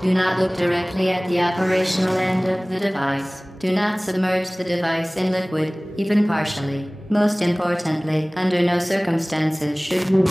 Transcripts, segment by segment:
Do not look directly at the operational end of the device. Do not submerge the device in liquid, even partially. Most importantly, under no circumstances should you.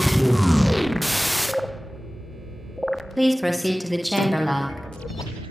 Please proceed to the chamber lock.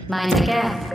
Mind the gap.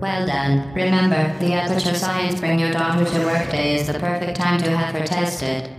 Well done. Remember, the Aperture Science Bring Your Daughter to Work Day is the perfect time to have her tested.